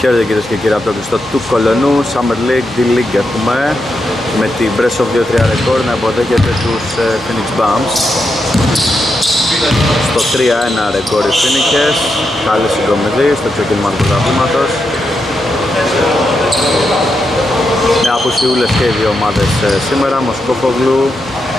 Χαίρετε κυρίες και κύριοι από το κλειστό του Κολονού, Summer League, D-League έχουμε με την Brest of 2-3 Record να υποδέχεται τους ε, Phoenix Bums. Στο 3-1 ρεκόρ οι Phoenix, καλή συγκομιδή στο ξεκίνημα του πρωταθλήματος. Με απουσιούλες και οι δύο ομάδες ε, σήμερα, Μοσκόπογλου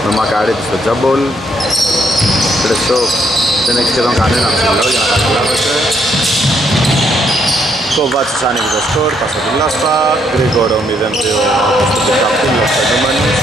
με Μακαρίτη στο Τζάμπολ. Μπρεσόφ δεν έχει σχεδόν κανένα ψηλό για να καταλάβετε Κοβάτσις ανοίγει το σκορ, πάσα τη Λάσπα, γρήγορο 0-2 από το Καπούλο φαινόμενος.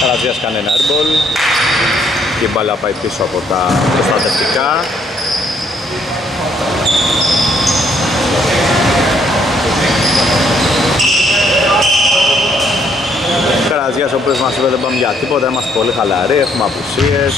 Καραζιάς κάνει ένα airball και η μπάλα πάει πίσω από τα προστατευτικά. Καραζιάς ο οποίος μας είπε δεν πάμε για τίποτα, είμαστε πολύ χαλαροί, έχουμε απουσίες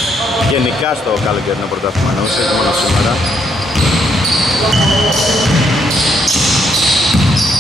γενικά στο καλοκαιρινό πρωτάθλημα νομίζω, όχι μόνο σήμερα.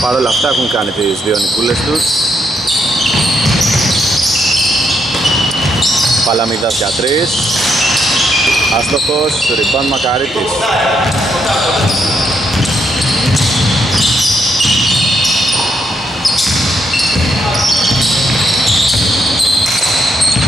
Παρ' όλα αυτά έχουν κάνει τις δύο νικούλες τους. Παλαμίδας για τρεις. Άστοχος, ριμπάν Μακαρίτης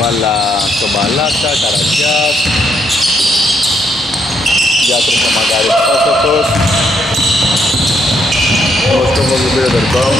Μπάλα στον Μπαλάκα, Καρατιάς Γιατρός ο Μακαρίτης άστοχος Μοσκόβο που πήρε το rebound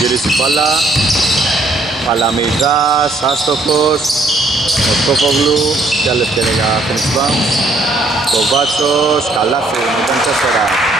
Γυρίζει μπάλα. Παλαμιδάς, άστοχος Μοσκόφογλου και άλλη ευκαιρία για Phoenix Bums Κοβάτσος, καλάθι, 0-4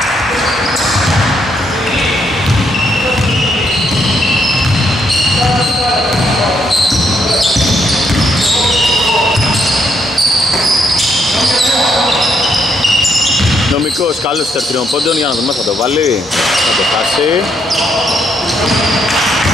Νομικός καλός τερτριών πόντων για να δούμε θα το βάλει. Θα το χάσει.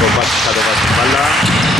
Κοβάτσος θα το βάζει την μπάλα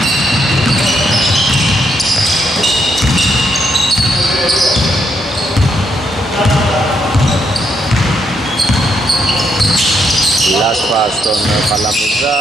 Λάσπα στον Παλαμιδά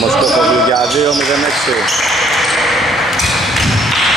Μοσκόφογλου για 2-0-6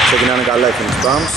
Ξεκινάνε καλά οι Phoenix Bums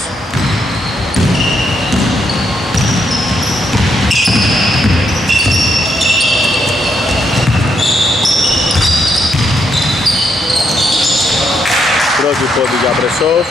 Πρώτη πόντι για Μπρεσόφ.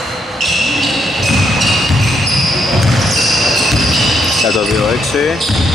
Για το 2-6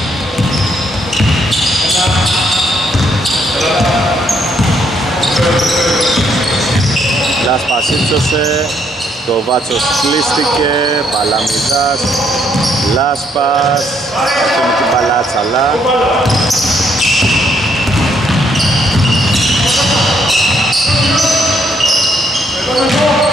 Λάσπας ύψωσε, το Βάτσος κλείστηκε, Παλαμιδάς, Λάσπας, έχουμε την Παλάτσαλα.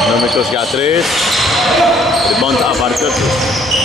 Νομικός για τρεις, rebound Αβαρκιώτης.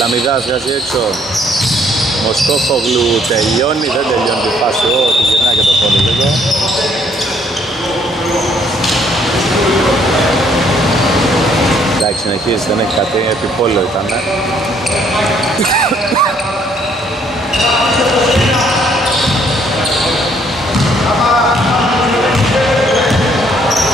Παλαμιδάς βγάζει έξω. Μοσκόφογλου τελειώνει, δεν τελειώνει τη φάση, ω, του γυρνάει και το πόδι λίγο. Εντάξει, συνεχίζει, δεν έχει κάτι, επιπόλαιο ήταν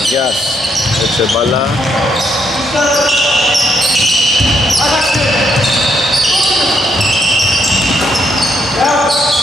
Καραδιάς, έτσι μπάλα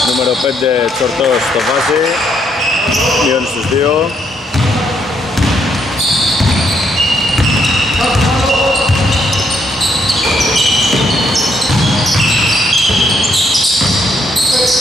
Νούμερο 5 Τσορτός το βάζει. Μειώνεις στους 2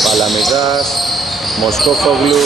Παλαμιδάς Μοσκόφογλου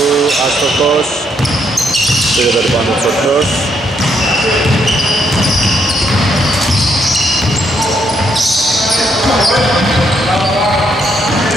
Άστοχος Πήρε το λοιπόν του Τσορτός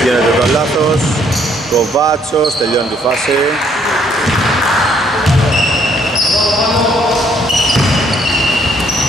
Γίνεται το λάθος. Κοβάτσος, τελειώνει τη φάση.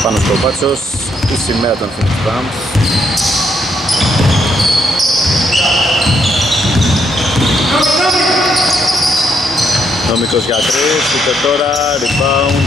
Πάνω στο Κοβάτσος η σημαία των Phoenix Bums Νομικός για τρεις, ούτε τώρα, rebound,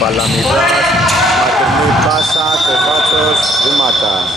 Παλαμιδάς, μακρινή πάσα, Κοβάτσος, βήματα.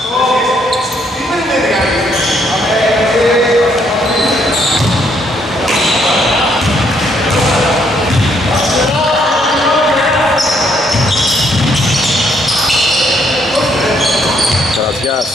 Καρατιάς,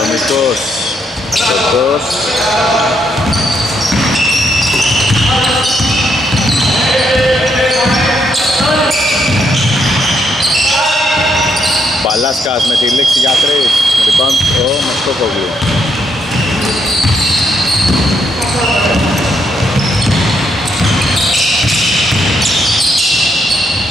νομικός, Σωτός, Παλάσκας με τη λέξη για τρεις. Rebound ο Μασκόφογλου.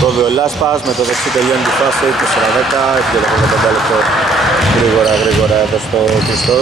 Κόβει ο Λάσπας με το δεξί τελειώνει τη φάση 4-10. Έχει και 15 λεπτό γρήγορα γρήγορα εδώ στο κλειστό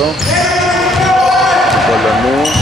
του Πολωνού.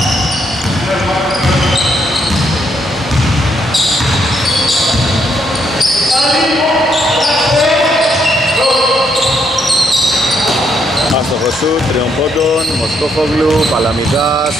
Άστοχο σου, τριών πόντων, Μοσκόφογλου, Παλαμιδάς.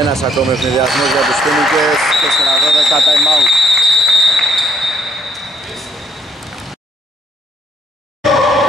Ένας ακόμη ευνηδιασμός για τους Φίνικες 4-12 time out.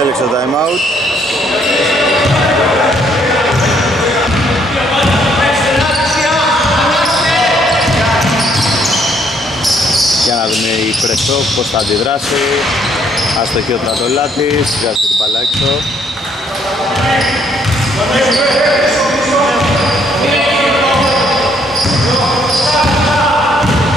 Έλεξε το time out. Για να δούμε η Πρεσόκ πως θα αντιδράσει. Αστοχή ο Τρατολάτης, βγάζει την μπαλά έξω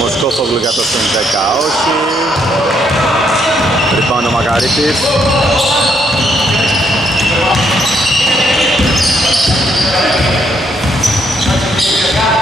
Μοσκόφογλου για το συν 10 όχι Ρυπάνω ο Μακαρίτης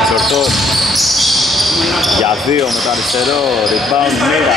Σορτός για δύο με το αριστερό rebound μοίρα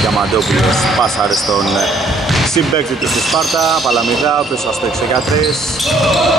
Διαμαντόπουλος πάσαρε στον ε, συμπέκτη του στη Σπάρτα Παλαμιδά, ο οποίος στο 6 για 3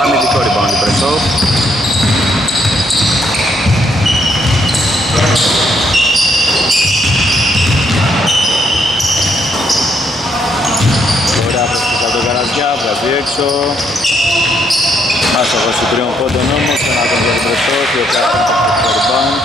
αμυντικό rebound η Πρεσόφ Ωραία προσπίσα τον Καραζιά, βγάζει έξω. Άστοχος του τριών πόντων όμως, ένα τον για την Πρεσόφ η οποία έχει το rebound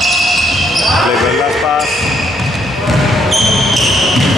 Λέγει ο Λάσπας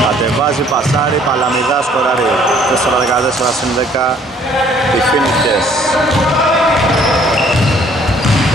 Κατεβάζει, πασάρι, Παλαμιδά, σκοράρι. 4-14 συν 10 οι Φίνικες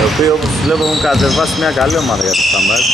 οι οποίοι όπως βλέπω έχουν κατεβάσει μια καλή ομάδα για το Σταμπάκ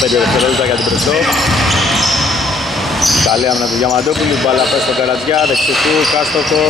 Πέντε δευτερόλεπτα για την Πρεσό. Καλή άμυνα του Διαμαντόπουλου, μπάλα πες στον Καρατζιά, δεξιού, κάστοχο.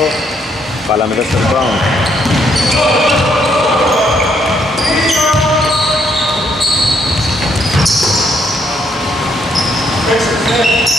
Παλαμιδές στο rebound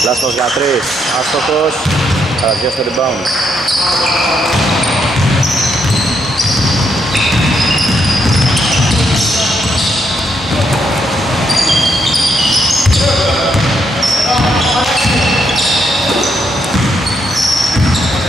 Λάσπας για τρεις, άστοχος, Καρατζιάς στο rebound.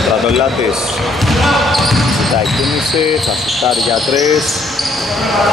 Στρατολάτης Ζητάει κίνηση, θα σουτάρει για τρεις.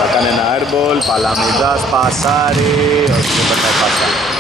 Θα κάνει ένα airball, Παλαμιδάς, πασάρι. Όχι δεν περνάει πάσα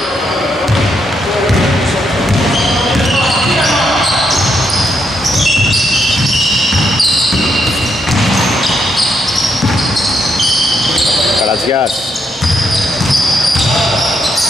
Καρατζιάς.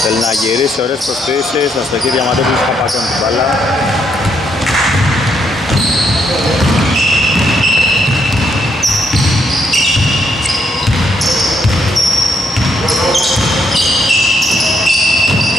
Θέλει να γυρίσει, ωραίες προσπίσεις, αστοχή διαμαντόπουλος Παπακιόν την μπάλα.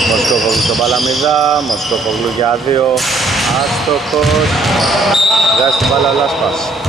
Μοσκόφογλου στον Παλαμιδά, Μοσκόφογλου για δύο, άστοχος, βγάζει την μπάλα ο Λάσπας.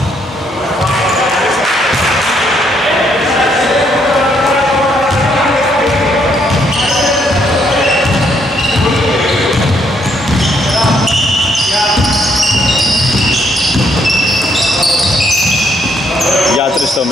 Στο 0,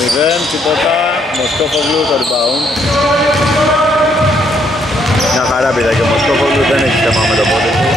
τίποτα. Μοσκόφογλου το rebound. Μια χαρά πήρα και ο Μοσκόφογλου δεν έχει θέμα με το πόδι του.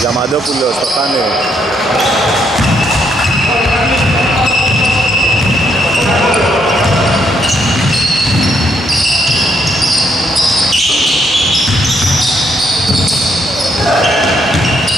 Διαμαντόπουλος το κάνει.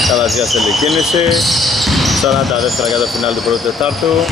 Καλαζίας θέλει κίνηση 40 δεύτερα για το φινάλ του πρώτου τετάρτου.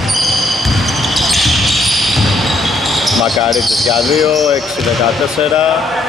Μακαρίτης για 2, 6-14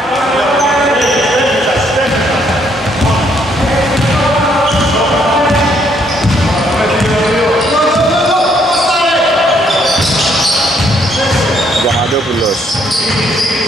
Διαμαντόπουλος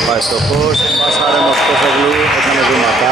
πάει στο φως, Μασάρε Μοσκόφογλου, έκανε βήματα.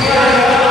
Σε παίρνω στο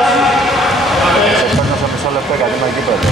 μισό λεπτό γιατί είμαι γήπεδο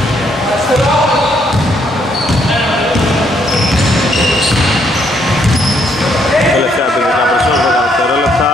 Τελευταία επιλογή περισσότερο, 10 δευτερόλεπτα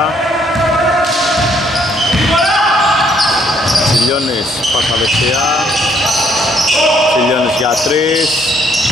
Τσιλιώνης, πάσα δεξιά. Τσιλιώνης για 3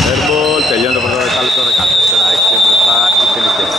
Airball, τελειώνει το πρώτο δεκάλεπτο 14, 6 μπροστά οι φιλικές.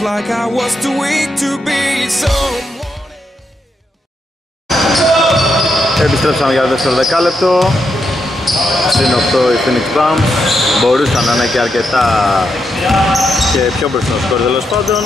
It's like I was too weak to be someone. Επιστρέψαμε για το δεύτερο δεκάλεπτο. Συν 8 η Phoenix Plums. Μπορούσαν να είναι και αρκετά και πιο μπροστά στο σκορ τέλος πάντων.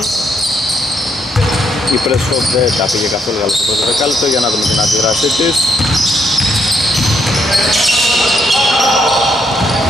Η Πρέσχο δεν τα πήγε καθόλου καλά στο πρώτο δεκάλεπτο για να δούμε την αντιδράσή της.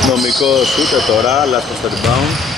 Νομικός ούτε τώρα, λάθος στο rebound.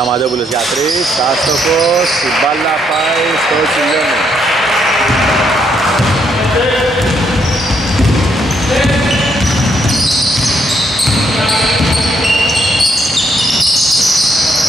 Διαμαντόπουλος για τρεις, άστοχος, η μπάλα πάει στο τσιλιόνι.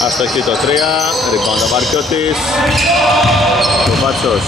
Αστοχή το 3, rebound ο Βαρκιώτης, ο Μπάτσος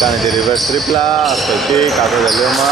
κάνει τη reverse τρίπλα, αστοχή, κακό τελείωμα.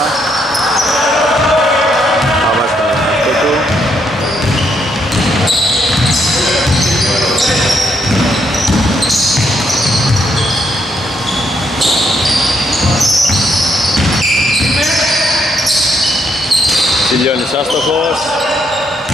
Θα βάζει τον εαυτό του. Τσιλιώνης άστοχος,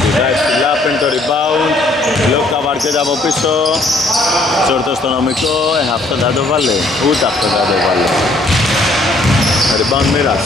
πηδάει ψηλά, παίρνει το rebound, Λόκ Καβαρκέτα από πίσω, Τσόρτο στο νομικό, ε, αυτό δεν το βάλει, ούτε αυτό δεν το βάλει. Rebound μοίρας.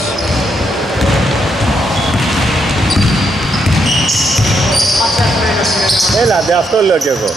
Έλατε, αυτό λέω κι εγώ.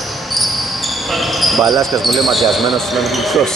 Μπαλάσκας μου λέει ματιασμένος, είναι μισός.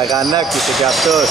Αγανάκησε κι αυτός.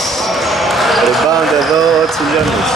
Rebound εδώ ο Τσιλιώνης.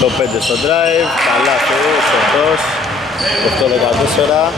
Το 5 στο drive, καλά του, σωστός. 8-14.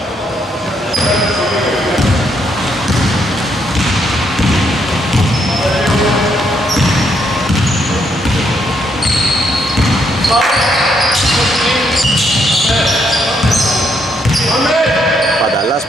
Πανταλάσπας,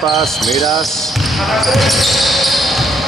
Μοίρας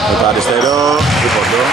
Με το αριστερό, δίποντο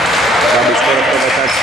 Κάμπι σκορ 8-16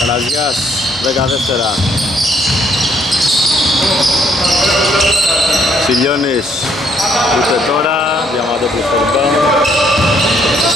Καλαζιάς, 10 δεύτερα Σιλιώνης ούτε τώρα, Διαμαντόπουλος στο rebound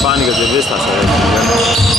Φάνηκε ότι δίστασε ρε Σιλιώνης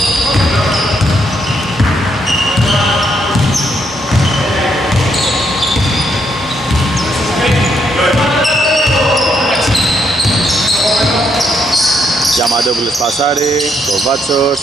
Διαμαντόπουλος πασάρι, το Βάτσος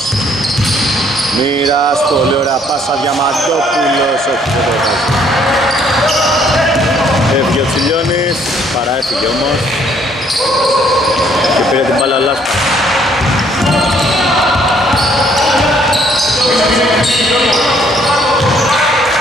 Μοίρας, πολύ ωραία πάσα, Διαμαντόπουλος, όχι δεν το βάζει. Έφυγε ο Τσιλιώνης, παρά έφυγε όμως. Και πήρε την μπάλα Λάσπα.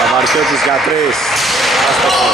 Αβαρκιώτης για τρεις. Άστοχο.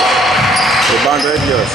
Rebound ο ίδιος.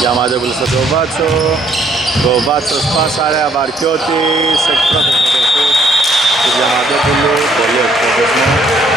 Διαμαντόπουλος στο Κοβάτσο. Κοβάτσος πάσαρε, Αβαρκιώτης, εκπρόθεσμο το σουτ του Διαμαντόπουλου, πολύ εκπρόθεσμο.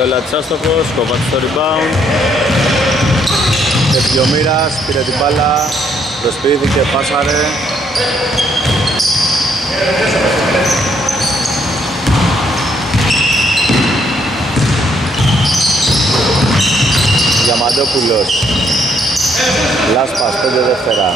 Ραντολάτης άστοχος, Κοβάτσος στο rebound. Έφυγε ο Μοίρας, πήρε την μπάλα, προσποιήθηκε, πάσαρε. Διαμαντόπουλος. Λάσπας, 5 δεύτερα.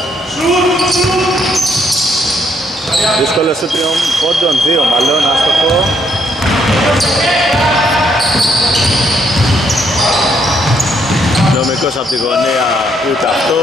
Δύσκολο σου τριών πόντων, δύο μάλλον, άστοχο. Νομικός από τη γωνία ούτε αυτό,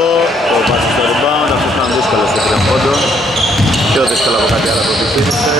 το πάση στο rebound, αυτός ήταν δύσκολος στο τριών πόντων. Πιο δύσκολο από κάτι άλλο που επιχείρησε.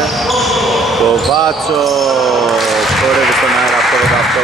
Το Βάτσος χορεύει στον αέρα αυτό το αυτό.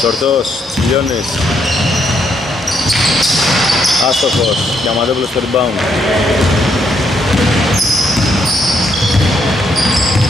Σορτός, Τσιλιώνης Άστοχος, Διαμαντόπουλος στο rebound.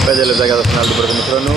5 λεπτά για το φινάλ του πρώτου χρόνου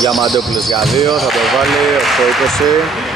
Διαμαντόπουλος για 2, θα το βάλει 8-20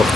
8-20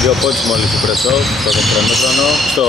Δύο πόντς μόλις του Πρεσόφ στο δεύτερο μέτρονο, στο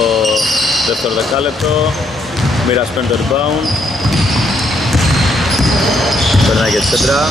δεύτερο δεκάλεπτο. Μοίρας παίρνει το rebound. Περνάει για τη σέντρα.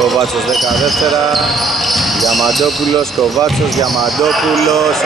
Κοβάτσος 10 δεύτερα. Διαμαντόπουλος, Κοβάτσος, Διαμαντόπουλος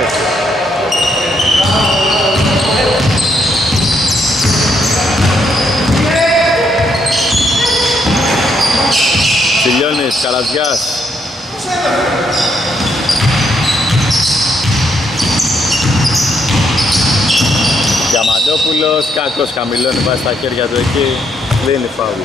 Φιλιώνης, Καλαζιάς. Διαμαντόπουλος, Κάκος χαμηλώνει, βάζει τα χέρια του εκεί, δίνει φάουλ.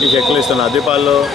Είχε κλείσει τον αντίπαλο,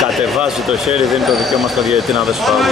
κατεβάζει το χέρι, δίνει το δικαίωμα στο διαιτητή να δώσει φάουλ.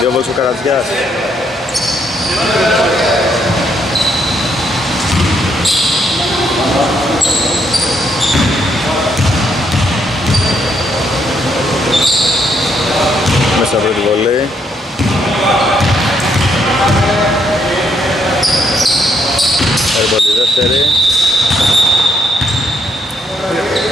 Δύο βόλους ο Καρατζιάς. Μέσα από τη βολή. Έρχονται τη δεύτερη.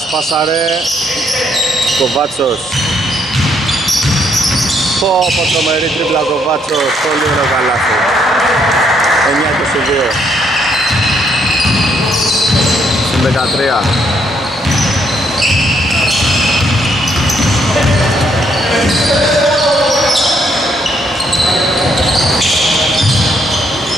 Παλαμιδάς, πάσαρε, Κοβάτσος. Πω πω τρομερή τρίπλα Κοβάτσος, πολύ ωραίο καλάθι. 9-22. Στην 13.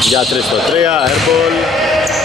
Για 3 στο 3, airball.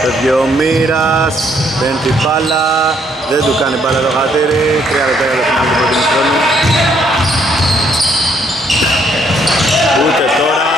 Φεύγει ο Μύρας, μπάλα, δεν του κάνει μπάλα το χατήρι, τρία λεπτά για το φινάλι του πρώτου χρόνου. Ούτε τώρα,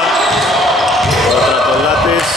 ο Τρατολάτης.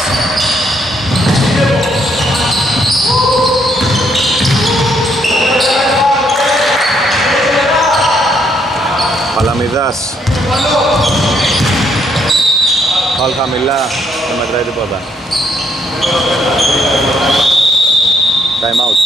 Παλαμιδάς. Πάλι χαμηλά, δεν μετράει τίποτα. Time out.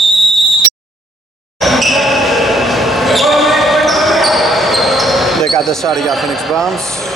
Δεκατεσσάρι για Phoenix Browns.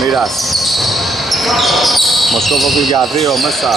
Μοίρας Μοσκόβογλου για δύο μέσα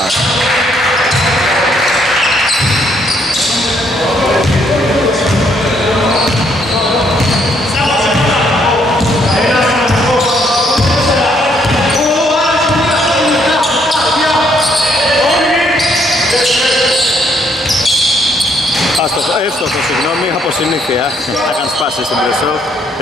Άστοχο, εύστοχο, συγγνώμη, από συνήθεια. Θα είχαν σπάσει στην πρεσό.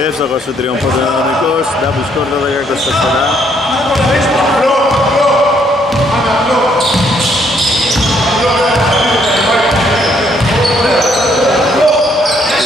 Εύστοχος ο τριών πόντων νομικός, double score 12-24.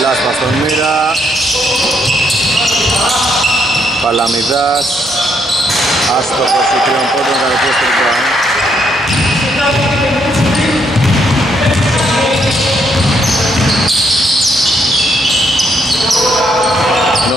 Λάσπα στον Μοίρα. Παλαμιδάς. Άστοχος ο τριών πόντων, καροπιές στον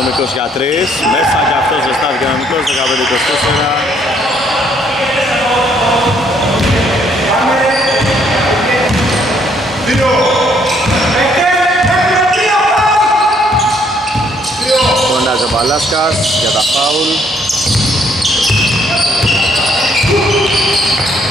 Μπράουν. Νομικός για τρεις, μέσα και αυτός ζεστάθηκε νομικός, 15-24. Φωνάζει ο Παλάσκας για τα φάουλ.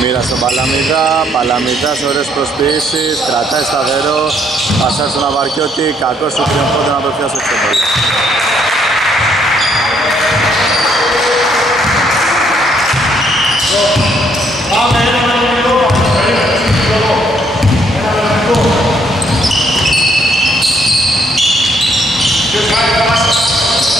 Μοίρα στον Παλαμίδα, Παλαμίδας ωραίες προσποιήσεις, κρατάει σταθερό, πασάρει στον Αβαρκιώτη, κακός του τριών πόντων να το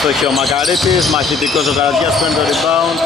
Αστοχή ο Μακαρίτης, μαχητικός ο Καρατιάς παίρνει το rebound.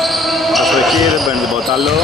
Αστοχή, δεν παίρνει τίποτα άλλο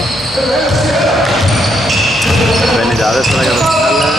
54 για το φινάλε.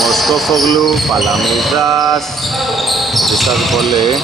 Μοσκόφογλου, Παλαμίδας. Διστάζει πολύ.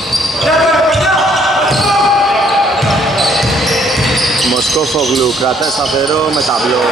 Μοσκόφογλου κρατάει σταθερό με ταμπλό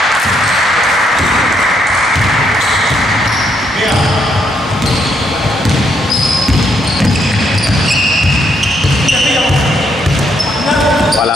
15-26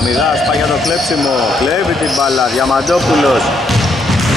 Παλαμιδάς πάει για το κλέψιμο, κλέβει την μπάλα, Διαμαντόπουλος,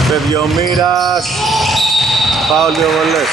φεύγει ο Μοίρας, φάουλ δύο βολές.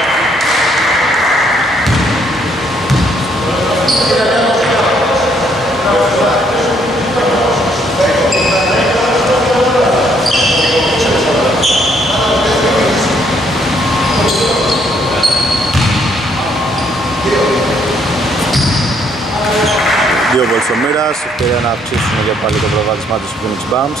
Δύο βολές ο Μοίρας, ευκαιρία να αυξήσουν για πάλι το προβάδισμά του Phoenix Bums.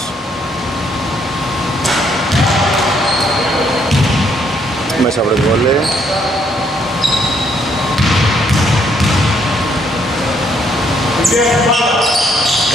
Μέσα βρε βολή.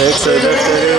Έξω η δεύτερη,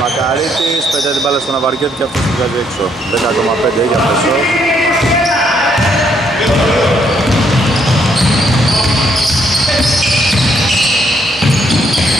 Μακαρίτης, πέτάει την μπάλα στον Αβαρκέτη και αυτός την βγάζει έξω. 10,5 για πεσό.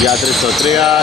Για 3 στο 3,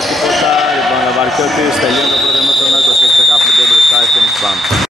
τίποτα, λοιπόν, Αβαρκέτης, τελειώνει το πρώτο μέτρο με 26-15 μπροστά, Phoenix Bums.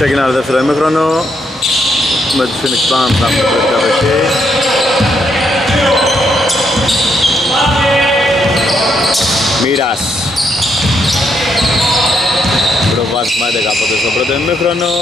Ξεκινάει το δεύτερο ημίχρονο με τους Phoenix Suns να έχουν πρώτη κατοχή. Μοίρας. Προβάσμα 11 από το πρώτο ημίχρονο.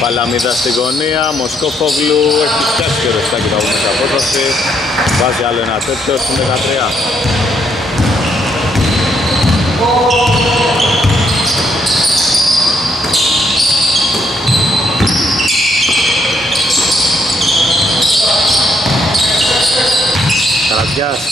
Παλαμίδα στη γωνία, Μοσκόφογλου έχει πιάσει και ρωστάκι τα μέσα απόσταση. Βάζει άλλο ένα τέτοιο στην 13. Καρατιάς,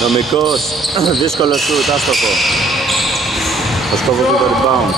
νομικός, δύσκολο σου, άστοχο. Μοσκόφογλου το rebound.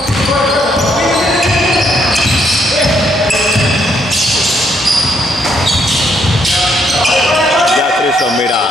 Για τρεις ο Μοίρα.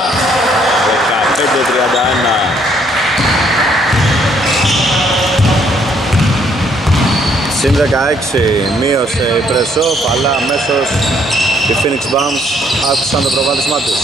15-31. Συν 16 μείωσε η Πρεσόπ, αλλά αμέσως οι Phoenix Bums άκουσαν το προβάδισμά τους.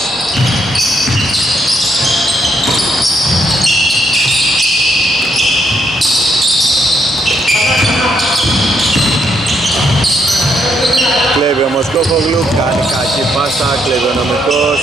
Μοσκόφογλου, κάνει κακή πάσα, κλέβει ο νομικός.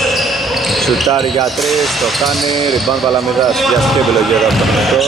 Σουτάρει για τρεις, το κάνει, ριμπάν Παλαμιδάς, βιαστική επιλογή εδώ από το νομικό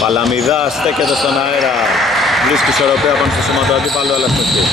Παλαμιδάς στέκεται στον αέρα, βρίσκει ισορροπία πάνω στο σώμα του αντίπαλου, αλλά στοχή.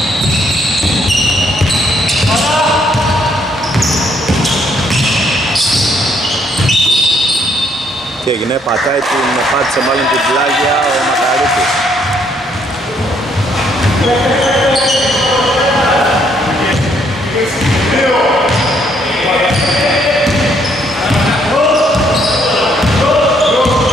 Τι έγινε, πατάει την, πάτησε μάλλον την πλάγια ο Μακαρίτης.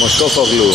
Μοσκόφογλου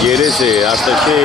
γυρίζει, αστοχή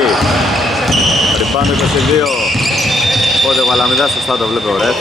Ριμπάντο 22 Πότε ο Βαλαμιδάς σωστά το βλέπει ο Ρεφ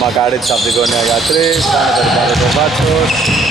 Μακαρίτης από την γωνία για τρεις, κάνει το ριμπάντο το Βάτσος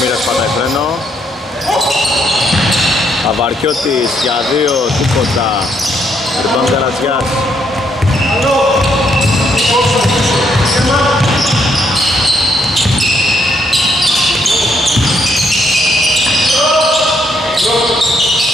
Μοίρας πατάει φρένο Αβαρκιώτης για δύο τίποτα Ριμπάν Καρατζιάς.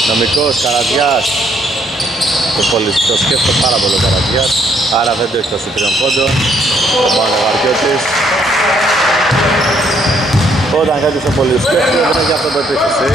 Νομικός Καρατζιάς. Το, πολύ, το σκέφτεται πάρα πολύ ο Καρατζιάς. Άρα δεν το έχει το τριών πόντων ο Παναγαρκιώτης όταν κάποιος το πολύ σκέφτεται δεν έχει αυτοπεποίθηση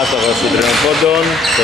Άστοχος των τριών πόντων το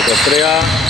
23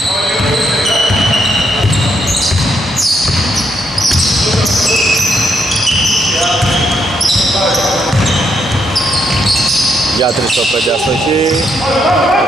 για 3 στο 5 αστοχή.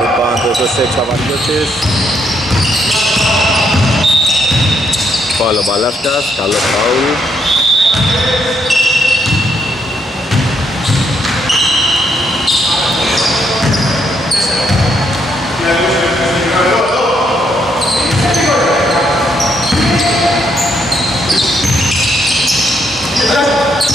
Ριμπάν το 26 Σταβανιώτης Παύλο Μπαλάσκας, καλό φάουλ.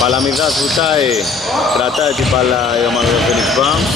Παλαμιδάς βουτάει, κρατάει την μπάλα η ομάδα του Phoenix Bums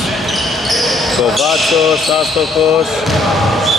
Κοβάτσος, άστοχος,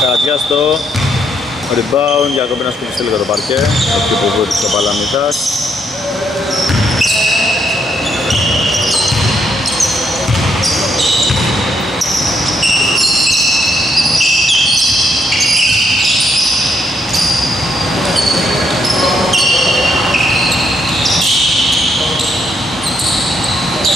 Καρατιάς στο rebound, για ακόμη να σκουπιστεί λίγο το παρκέ, εκεί που βούτησε ο Παλαμιδάς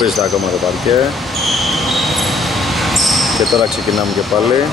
Σκουπίζεται ακόμα το παρκέ. Και τώρα ξεκινάμε και πάλι.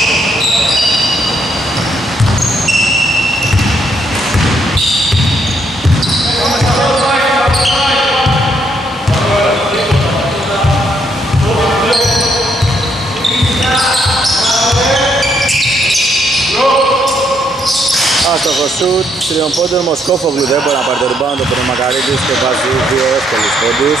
Άστοχο σουτ, τριών πόντων, Μοσκόφογλου δεν μπορεί να πάρει το rebound, το παίρνει Μακαρίτης και βάζει δύο εύκολους πόντους.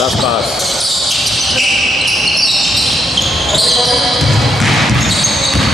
Last pass.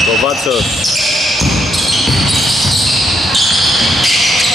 Κοβάτσος.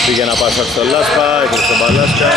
Πήγε να πάσα στο Λάσπα, έκλεισε τον Μπαλάσκα.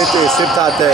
Μακαρίτης ήρθατε,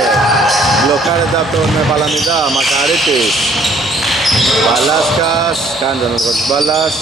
μπλοκάρεται από τον Παλαμιδά, Μακαρίτης. Μπαλάσκας, κάνει τον έργο της μπάλας.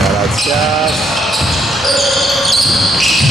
Καρατσιάς.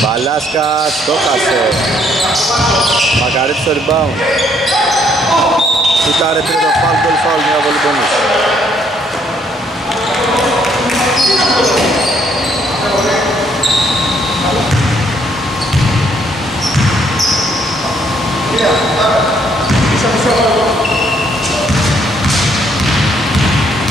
Μπαλάσκας, το κασε. Μακαρίτης στο rebound. Σουτάρε πήρε το φάουλ, γκολ φάουλ, μια βολή πόνους.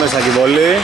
Μέσα και η βολή.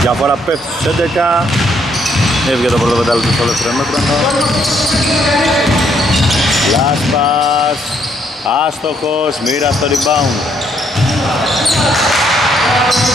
Διαφορά πέφτει στους 11. Έβγε το πρώτο πεντάλεπτο στο δεύτερο μέτρονο. Λάσπας. Άστοχος. Μοίρας στο rebound.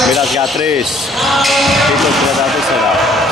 Μοίρας για 3. Τίτλος 34.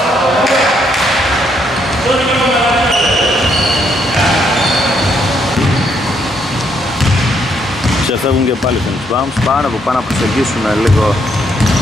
Ξεφεύγουν και πάλι Phoenix Bumps πάνω που πάνε να προσεγγίσουν λίγο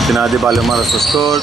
την αντίπαλη ομάδα στο σκορ.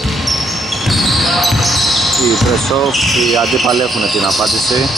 Οι press off, οι αντίπαλοι έχουν την απάντηση.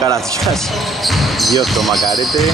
Καρατζιάς διώχνει το Μακαρίτη.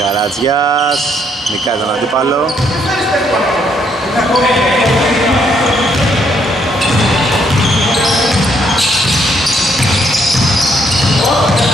Καρατζιάς νικάει τον αντίπαλο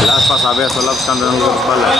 Λάσπας αβία στο λάθος κάνει τον λίγο της μπάλας.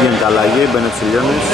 Γίνεται αλλαγή, μπαίνει ο Τσιλιώνης.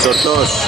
Τσορτός.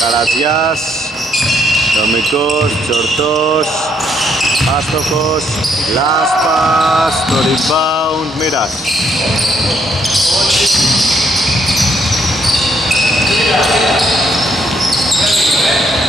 Καρατζιάς. Νομικός, Τσορτός, Άστοχος, Λάσπας, το rebound, Μοίρας.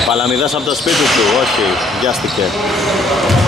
Παλαμιδάς από το σπίτι του, όχι, βιάστηκε.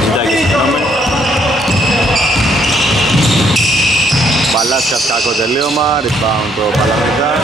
Ζητάει και συγγνώμη. Παλάσκας κακό τελείωμα, rebound το Παλαμιδάς.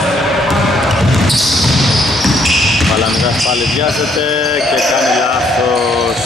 Παλαμιδάς πάλι βιάζεται και κάνει λάθος.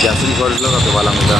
Βιαστήνει χωρίς λόγο από το Παλαμιδά.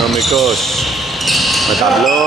Νομικός με ταμπλό.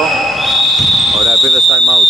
Ωραία επίδεση time out.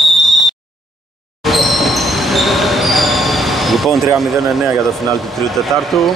Λοιπόν 3-0-9 για το φινάλ του τρίτου τετάρτου.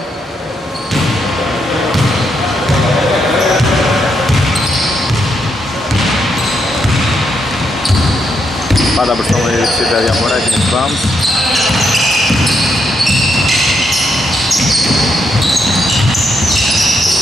Πάντα μπροστά μου η ψήφια διαφορά και τις μπαμς.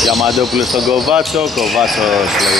Διαμαντόπουλος στον Κοβάτσο, Κοβάτσος λέει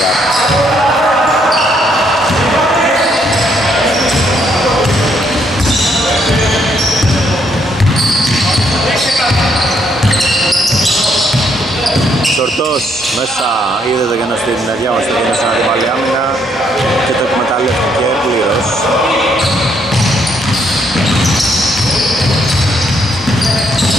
Σορτός μέσα είδε το κενό στην μεριά μας το κενό στην αντιπαλή άμυνα και το εκμεταλλεύτηκε πλήρως.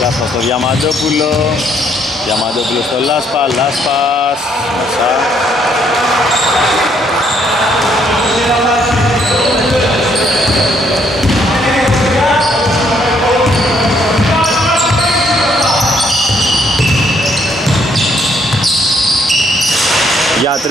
Λάσπα στο Διαμαντόπουλο Διαμαντόπουλο στο Λάσπα, Λάσπας μέσα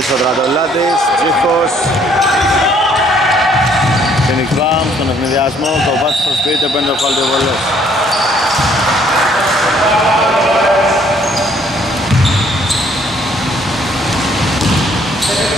Πίσω Τραντολάτης, Τσίφος Φινικ Βαμ στον ευνηδιασμό, το Βάτς προσποιείται, παίρνει το φάλτιο βολές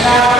Thank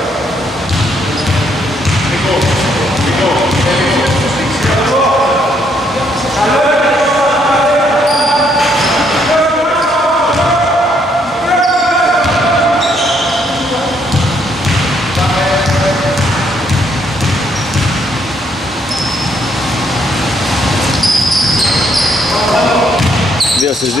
2 στις 2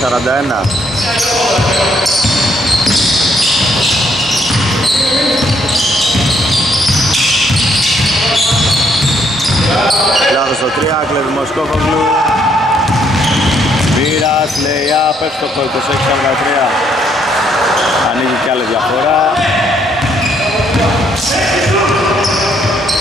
26-41 Λάθος το 3, κλέβει Μοσκόφογλου Βίρας, Λεϊά, πέφτει το 26-43 Ανοίγει κι άλλη διαφορά.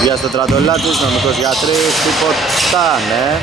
Για στο τρατολάτης, νομικός για τρεις, τίποτα, ναι.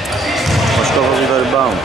Μοσκόφογλου το rebound.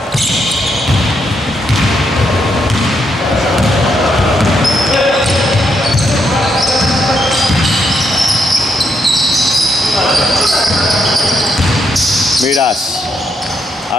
Μοίρας,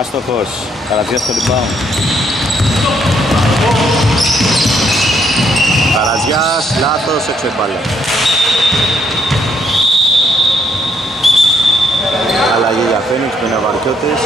άστοχος, Καρατζιάς στο rebound. Καρατζιάς, λάθος, έξω η μπάλα. Αλλαγή για Φένιξ που είναι ο Βαρκιώτης.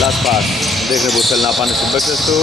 Last pass. Δείχνει που θέλει να πάνε στους παίκτες του.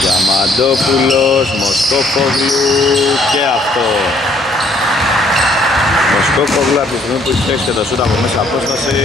Διαμαντόπουλος, Μοσκόφογλου και αυτό. Μοσκόφογλου από τη στιγμή που έχεις παίξει και το σούτ από μέσα απόσταση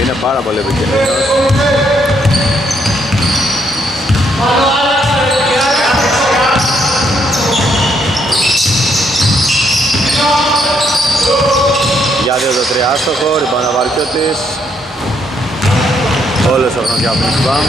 είναι πάρα πολύ επικίνδυνος. Για 2 το 3 άστοχο, ριμπάνα Βαρκιώτης. Όλες ο χρονιά από τους μπαμ.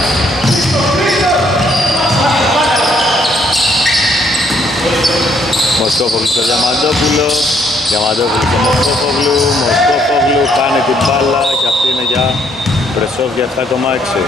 Μοσκόφογλου στο Διαμαντόπουλο. Διαμαντόπουλο στο Μοσκόφογλου. Μοσκόφογλου κάνει την μπάλα και αυτή είναι για Πρεσόφ για 7,6.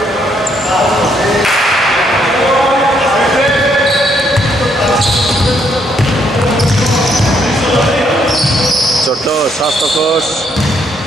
Τσορτός, άστοχος,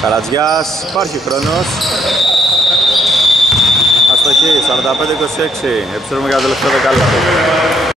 Καρατζιάς, υπάρχει χρόνος. Αστοχή, 45-26, επιστρέφουμε για το τελευταίο δεκάλεπτο.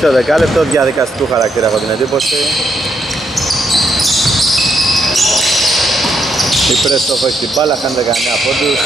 Τελευταίο δεκάλεπτο, διαδικαστικού χαρακτήρα έχω την εντύπωση. Η Πρέστοφ έχει την μπάλα, κάνει 19 πόντους.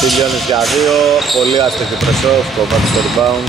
Τελειώνεις για δύο, πολύ άστοχη Πρεσόφ, κομμάτι στο rebound.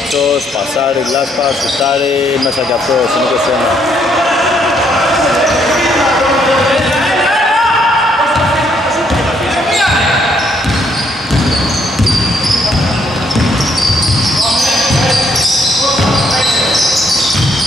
Κοβάτσος, πασάρι, λάσπα, σουτάρι, μέσα και αυτό, είναι 21.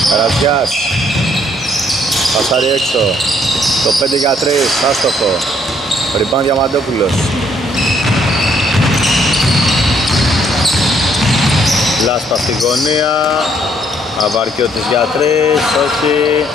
Καρατζιάς Πασάρι έξω. Το 5 για 3, άστοχο. Ριμπάν Διαμαντόπουλος. Λάσπα στη γωνία. Αβαρκιώτης για 3, όχι.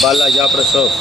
Μπάλα για Πρεσόφ.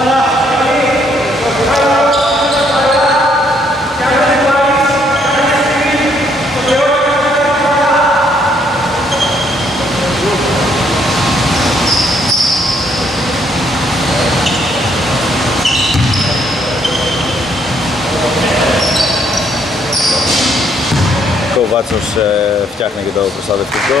Κοβάτσος ε, φτιάχνει και το προστατευτικό.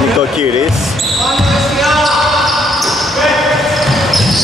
Νικοκύρης.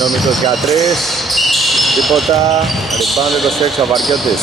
Νομικός για τρεις. Τίποτα. Ριμπάνω 26 ο Βαρκιώτης.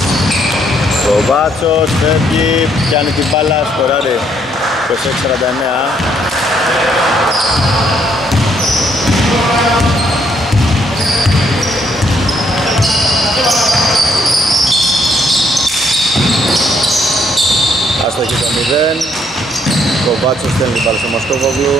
Κοβάτσος φεύγει, πιάνει την μπάλα, σκοράρει 26-49. Άστοχη το 0. Κοβάτσος στέλνει την μπάλα στο Μοσκόβογλου.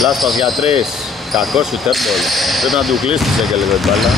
Λάσπας για τρεις. Κακός σου τέμπολ. Πρέπει να του κλείσεις και λίγο την μπάλα.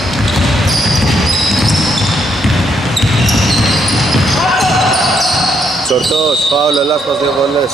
Τσορτός, φάουλ, ο Λάσπας δύο βολές.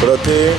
Prote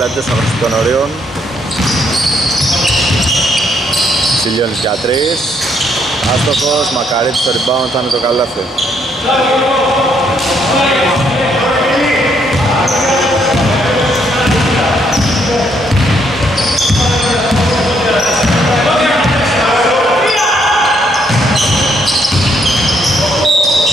και κρατάει την παλατή στα βράση των ορίων. Τσιλιώνης για 3 Άστοχος, Μακαρίτης στο rebound, θα είναι το καλάθι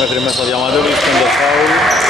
Μέχρι μέσα ο Διαμαντόπουλος και το φάουλ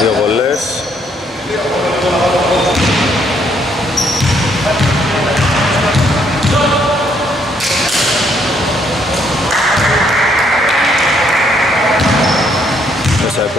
Δύο βολές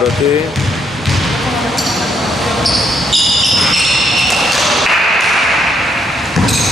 Μέσα η πρώτη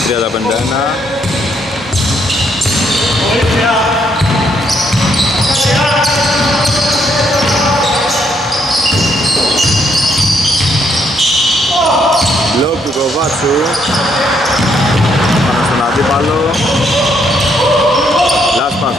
Τριάντα πενήντα ένα Μπλοκ του Κοβάτσου Πάνω στον αντίπαλο Λάσπας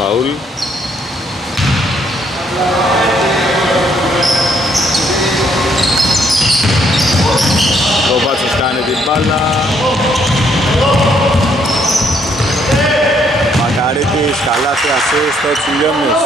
κλείνεται Μασάρι Κοβάτσος Φαούλ Κοβάτσος κάνει την μπάλα. Μακαρίτης, καλάθι ασίστ, το Τσιλιώνης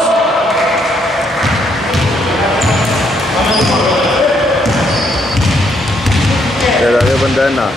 Τριάντα δύο πενήντα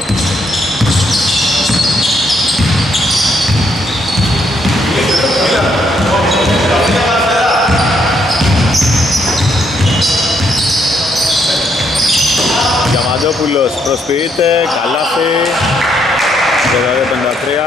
ένα. Διαμαντόπουλος προσποιείται, καλάθι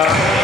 32-53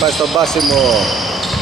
πάει στον πάσιμο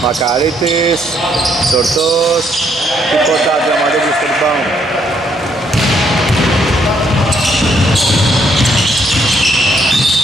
Μακαρίτης, Σορτός, τίποτα, Διαμαντόπουλος στο rebound.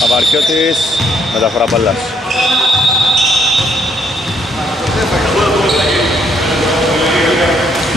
Αβαρκιώτης, μεταφορά μπαλάς.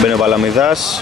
Μπαίνει ο Παλαμιδάς.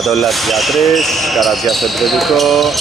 Στρατόλας για 3, Καρατζιάς στο επιθετικό,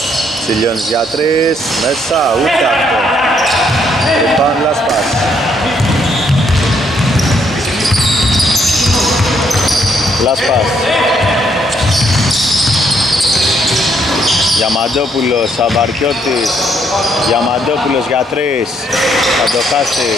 Σιλιώνης για 3, μέσα, ούτε αυτό. Rebound last pass. Last pass. Διαμαντόπουλος, Αβαρκιώτης, Διαμαντόπουλος για 3, θα το χάσει.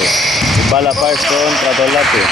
Η μπάλα πάει στον Στρατολάτη.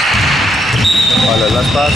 Πάλι last pass.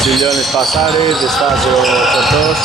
Τσιλιώνης Πασάρη, διστάζει ο Τσορτός.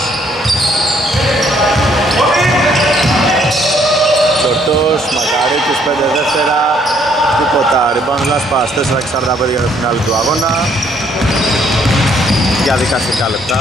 Τσορτός, Μακαρίτης, 5 δεύτερα, τίποτα. Rebound last pass, 4.45 για το φινάλι του αγώνα. Για δικαστικά λεπτά.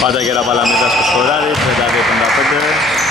Πάντα και Παλαμίδας που σκοράρει, 32-55.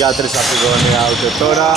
Για τρεις από τη γωνία ούτε τώρα.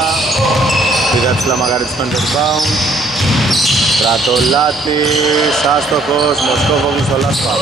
Είδα της Λαμαγαρίτης πέντε rebound. Στρατολάτης, άστοχος, Μοσκόβογλου στο last pass.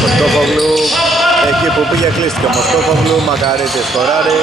Μοσκόβογλου, εκεί που πήγε κλείστηκε ο Μοσκόβογλου, Μακαρίτης σκοράρει.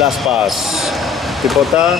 Last pass. Τίποτα.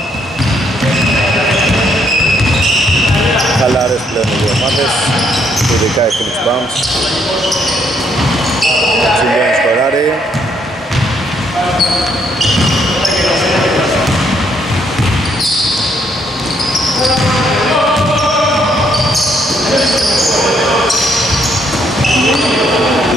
Χαλάρες πλέον οι δύο ομάδες. Ειδικά οι Phoenix Bumps. Τσιλιώνει σκοράρει.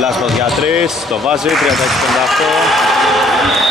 Λάσπας για τρεις. Το βάζει. 36-58.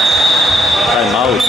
Time out.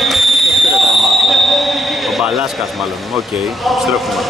Ποιος πήρε time out. Ο Μπαλάσκας μάλλον. OK. Okay. Στρέφουμε.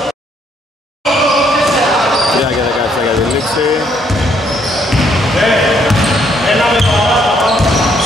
3 και 17 για τη λήξη.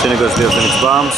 Συν 22 Phoenix Bums.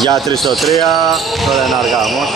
Για 3 στο 3, τώρα είναι αργά όμως.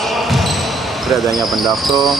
39-58.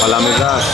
Παλαμιδάς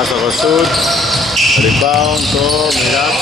Άστοχος σουτ Rebound το Μιράτ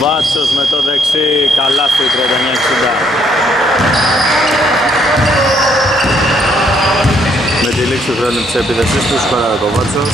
Κοβάτσος με το δεξί καλάθι 39-60 Με τη λήξη του χρόνου της επίδεσης του σκοράρει ο Κοβάτσος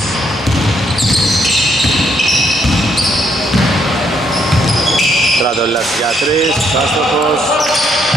Στρατολάς για τρεις, άστοχος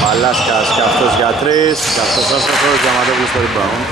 Παλάσκας και αυτός για τρεις και αυτός άστοχος, Διαμαντόπουλος στο rebound.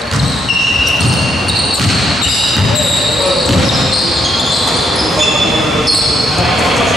Κοβάτσος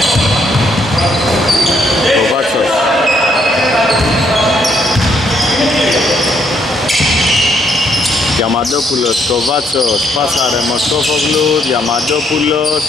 Διαμαντόπουλος, Κοβάτσος, Πάσαρε, Μοσκόφογλου, Διαμαντόπουλος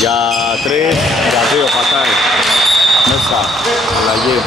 για τρεις, για δύο πατάει. Μέσα, αλλαγή.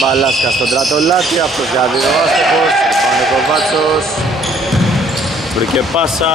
Μπαλάσκα στον Τρατολάτη, αυτός για δύο άστοχος, πάνε Κοβάτσος. Βρήκε πάσα,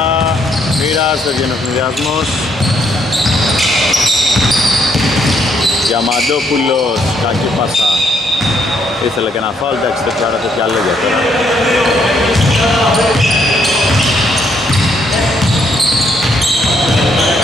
μοίρας, δεν βγαίνει ο συνδυασμός. Διαμαντόπουλος, κακή πάσα. Ήθελε και ένα φάουλ, εντάξει, τέτοια ώρα τέτοια λόγια τώρα.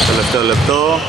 Τελευταίο λεπτό.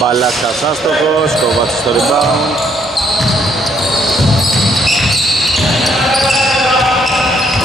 Μπαλάσκας άστοχος, Κοβάτσος στο rebound.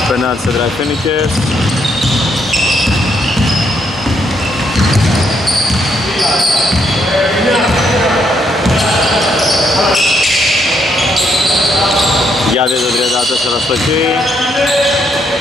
Πενάτη σε Φίνικες. Για 2.34 στο χ.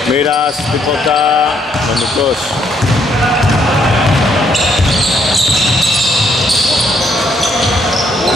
Μοίρας, τίποτα. Νομικός.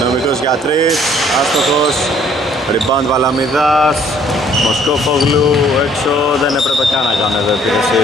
Νομικός για τρεις, άστοχος, rebound Βαλαμιδάς, Μοσκόφογλου έξω, δεν έπρεπε καν να κάνουν εδώ επίθεση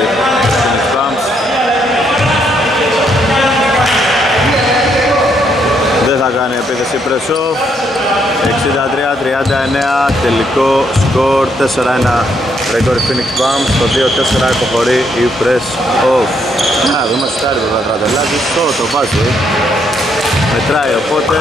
Phoenix Pumps. Δεν θα κάνει επίθεση Πρεσόφ, 63-39, τελικό σκορ 4-1 ρεκόρ Phoenix Pumps, το 2-4 υποχωρεί η Press Off. Να δούμε στάρι το Βατραδελάκη, το το βάζει. Μετράει οπότε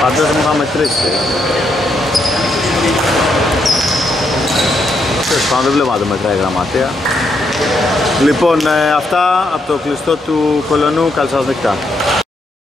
Φαντάζομαι θα μετρήσει. Τέλος πάντων δεν βλέπω να το μετράει η γραμματεία. Λοιπόν, ε, αυτά από το κλειστό του Κολονού. Καλή σας νύχτα.